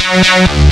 Thank